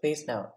Please note,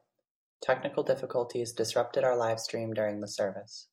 technical difficulties disrupted our live stream during the service.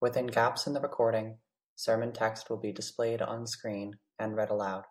Within gaps in the recording, sermon text will be displayed on screen and read aloud.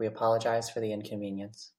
We apologize for the inconvenience.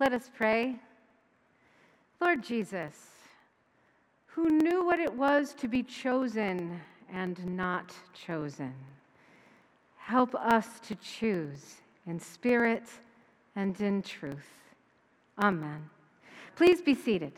Let us pray. Lord Jesus, who knew what it was to be chosen and not chosen, help us to choose in spirit and in truth. Amen. Please be seated.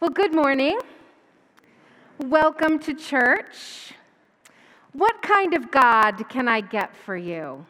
Well, good morning. Welcome to church. What kind of God can I get for you?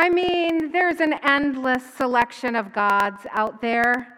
I mean, there's an endless selection of gods out there.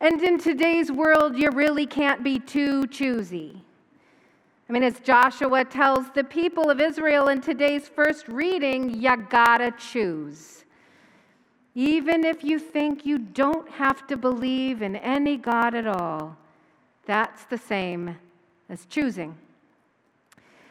And in today's world, you really can't be too choosy. I mean, as Joshua tells the people of Israel in today's first reading, you gotta choose. Even if you think you don't have to believe in any God at all, that's the same as choosing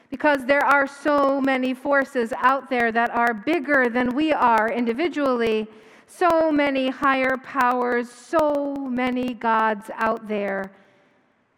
because there are so many forces out there that are bigger than we are individually, so many higher powers, so many gods out there,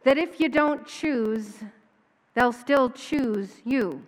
that if you don't choose, they'll still choose you.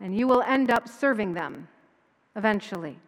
And you will end up serving them eventually.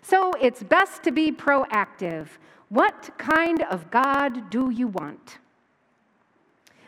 So it's best to be proactive. What kind of God do you want?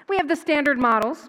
We have the standard models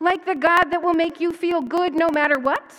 like the God that will make you feel good no matter what.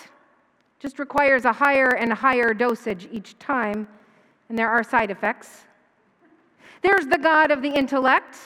Just requires a higher and higher dosage each time, and there are side effects. There's the God of the intellect.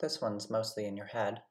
This one's mostly in your head.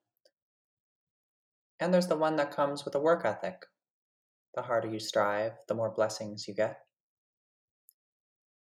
And there's the one that comes with a work ethic. The harder you strive, the more blessings you get.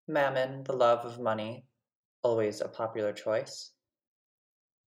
Mammon, the love of money, always a popular choice.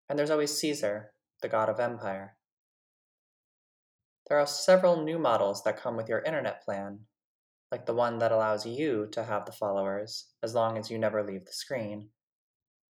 And there's always Caesar, the god of empire. There are several new models that come with your internet plan, like the one that allows you to have the followers as long as you never leave the screen,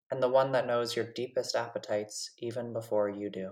and the one that knows your deepest appetites even before you do.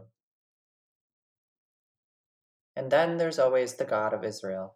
And then there's always the God of Israel,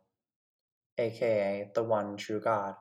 aka the one true God.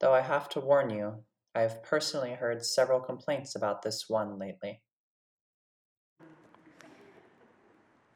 Though I have to warn you, I have personally heard several complaints about this one lately.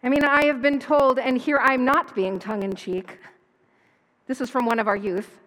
I mean, I have been told, and here I'm not being tongue in cheek. This is from one of our youth.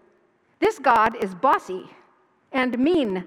This God is bossy and mean.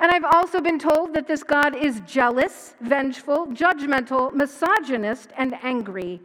And I've also been told that this God is jealous, vengeful, judgmental, misogynist, and angry.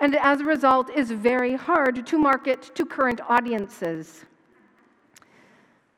And as a result, is very hard to market to current audiences.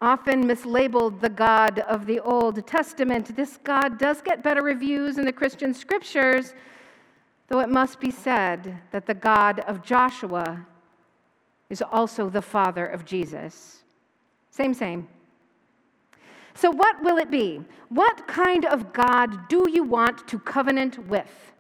Often mislabeled the God of the Old Testament, this God does get better reviews in the Christian scriptures Though it must be said that the God of Joshua is also the father of Jesus. Same, same. So, what will it be? What kind of God do you want to covenant with?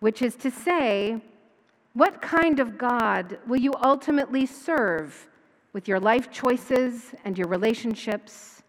Which is to say, what kind of God will you ultimately serve with your life choices and your relationships,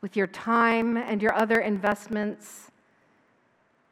with your time and your other investments?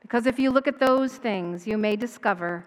Because if you look at those things, you may discover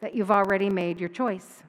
that you've already made your choice.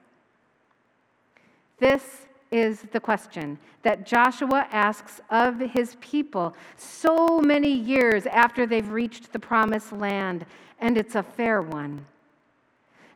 This is the question that Joshua asks of his people so many years after they've reached the promised land, and it's a fair one.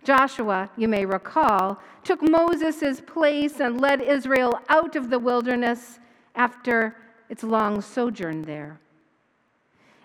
Joshua, you may recall, took Moses' place and led Israel out of the wilderness after its long sojourn there.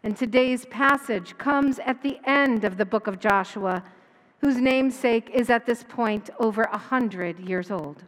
And today's passage comes at the end of the book of Joshua, whose namesake is at this point over a hundred years old.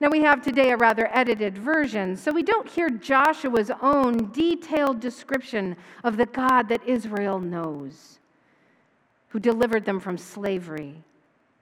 Now, we have today a rather edited version, so we don't hear Joshua's own detailed description of the God that Israel knows, who delivered them from slavery,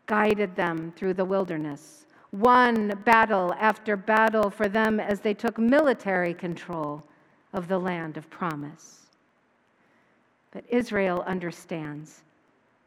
guided them through the wilderness, won battle after battle for them as they took military control of the land of promise. But Israel understands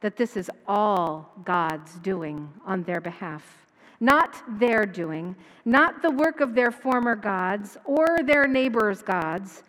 that this is all God's doing on their behalf. Not their doing, not the work of their former gods or their neighbors' gods.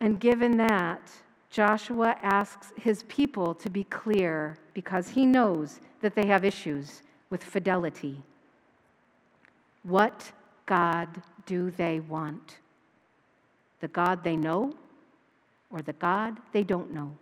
And given that, Joshua asks his people to be clear because he knows that they have issues with fidelity. What God do they want? The God they know or the God they don't know?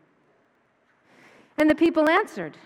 And the people answered,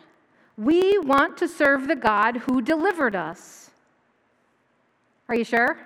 We want to serve the God who delivered us. Are you sure?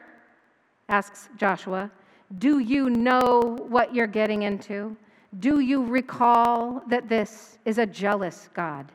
asks Joshua. Do you know what you're getting into? Do you recall that this is a jealous God?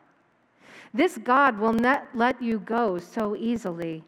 This God will not let you go so easily.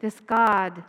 This God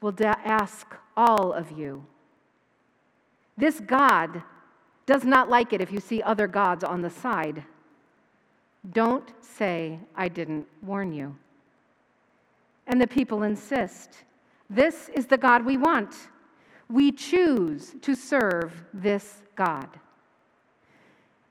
will ask all of you. This God does not like it if you see other gods on the side. Don't say, I didn't warn you. And the people insist this is the God we want. We choose to serve this God.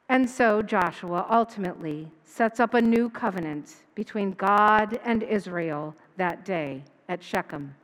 And so Joshua ultimately sets up a new covenant between God and Israel that day at Shechem,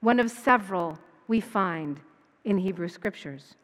one of several we find in Hebrew scriptures.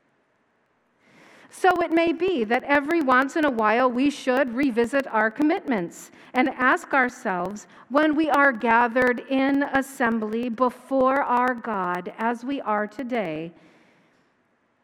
So it may be that every once in a while we should revisit our commitments and ask ourselves when we are gathered in assembly before our God as we are today,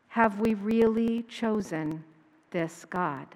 have we really chosen this God?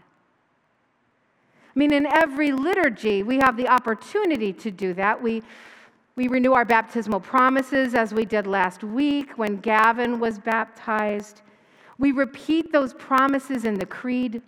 I mean, in every liturgy, we have the opportunity to do that. We, we renew our baptismal promises as we did last week when Gavin was baptized. We repeat those promises in the creed.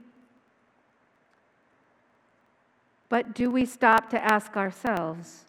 But do we stop to ask ourselves,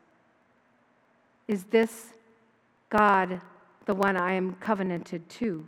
is this God the one I am covenanted to?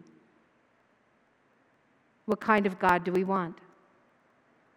What kind of God do we want?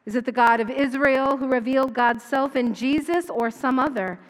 Is it the God of Israel who revealed God's self in Jesus or some other?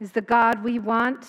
Is the God we want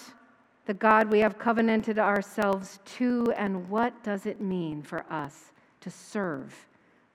the God we have covenanted ourselves to, and what does it mean for us to serve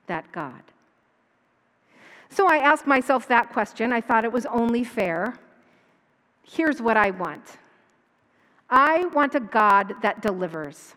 that God? So I asked myself that question. I thought it was only fair. Here's what I want I want a God that delivers.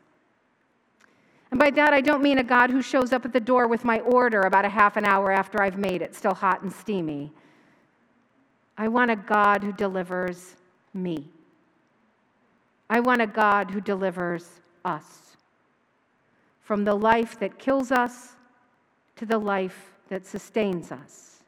And by that, I don't mean a God who shows up at the door with my order about a half an hour after I've made it, still hot and steamy. I want a God who delivers me. I want a God who delivers us from the life that kills us to the life that sustains us.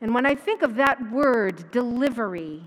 And when I think of that word, delivery,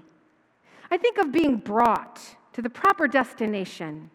I think of being brought to the proper destination,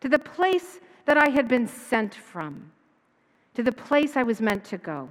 to the place that I had been sent from, to the place I was meant to go.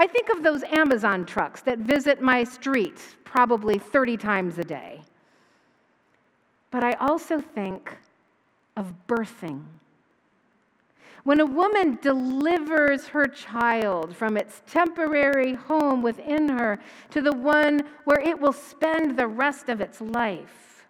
I think of those Amazon trucks that visit my street probably 30 times a day. But I also think of birthing. When a woman delivers her child from its temporary home within her to the one where it will spend the rest of its life.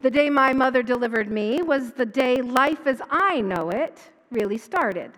The day my mother delivered me was the day life as I know it really started.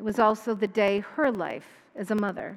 It was also the day her life as a mother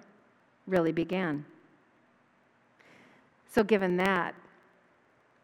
really began. So, given that,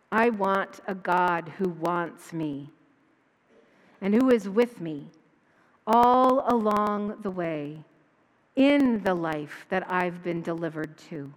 I want a God who wants me and who is with me all along the way in the life that I've been delivered to.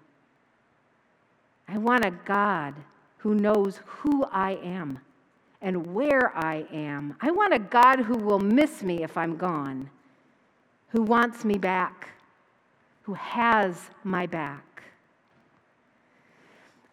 I want a God who knows who I am and where I am. I want a God who will miss me if I'm gone, who wants me back, who has my back.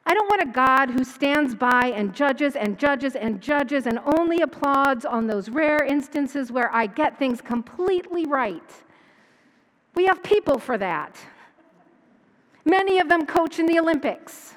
I don't want a God who stands by and judges and judges and judges and only applauds on those rare instances where I get things completely right. We have people for that. Many of them coach in the Olympics.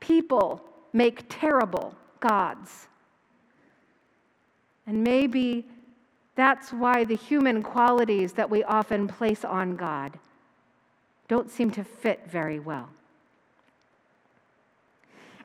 People make terrible gods. And maybe that's why the human qualities that we often place on God don't seem to fit very well.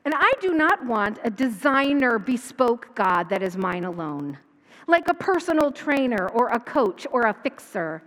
And I do not want a designer bespoke God that is mine alone. like a personal trainer or a coach or a fixer.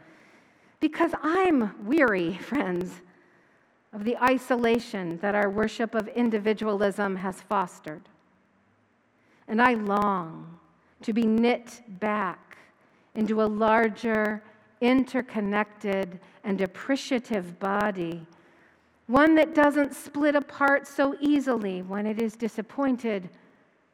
Because I'm weary, friends, of the isolation that our worship of individualism has fostered. And I long to be knit back into a larger, interconnected, and appreciative body, one that doesn't split apart so easily when it is disappointed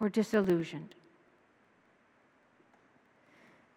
or disillusioned.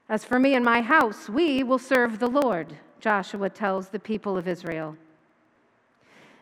As for me and my house, we will serve the Lord, Joshua tells the people of Israel.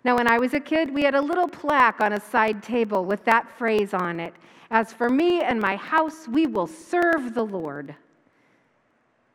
Now, when I was a kid, we had a little plaque on a side table with that phrase on it As for me and my house, we will serve the Lord.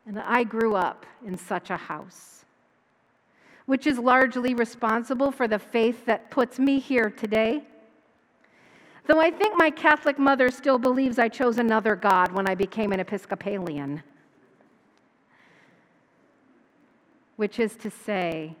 And I grew up in such a house, which is largely responsible for the faith that puts me here today. Though I think my Catholic mother still believes I chose another God when I became an Episcopalian. Which is to say,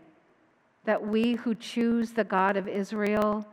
that we who choose the God of Israel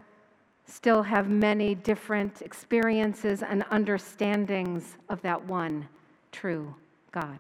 still have many different experiences and understandings of that one true God.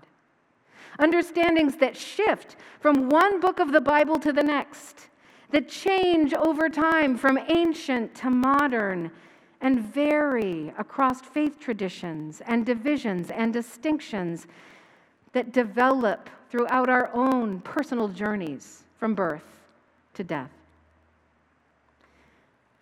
Understandings that shift from one book of the Bible to the next, that change over time from ancient to modern, and vary across faith traditions and divisions and distinctions that develop throughout our own personal journeys from birth to death.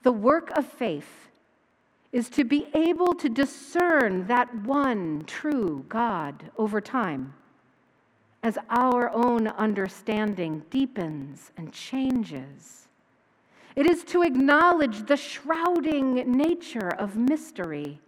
The work of faith is to be able to discern that one true God over time as our own understanding deepens and changes. It is to acknowledge the shrouding nature of mystery,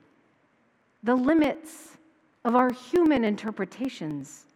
the limits of our human interpretations.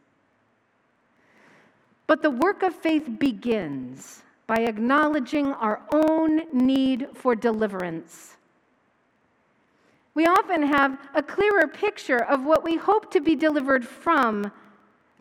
But the work of faith begins by acknowledging our own need for deliverance. We often have a clearer picture of what we hope to be delivered from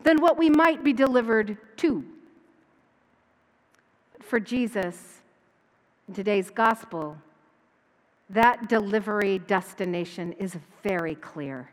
than what we might be delivered to. For Jesus, in today's gospel, that delivery destination is very clear.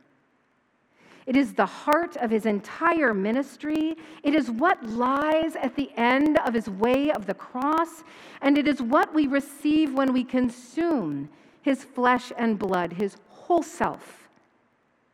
It is the heart of his entire ministry. It is what lies at the end of his way of the cross. And it is what we receive when we consume his flesh and blood, his whole self,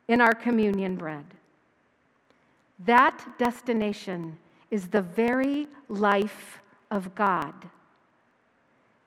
in our communion bread. That destination is the very life of God.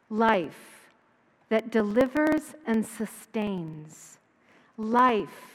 Life that delivers and sustains. Life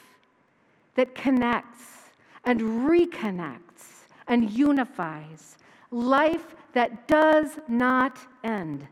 that connects and reconnects and unifies, life that does not end.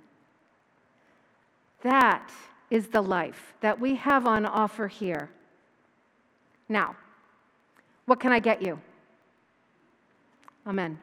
That is the life that we have on offer here. Now, what can I get you? Amen.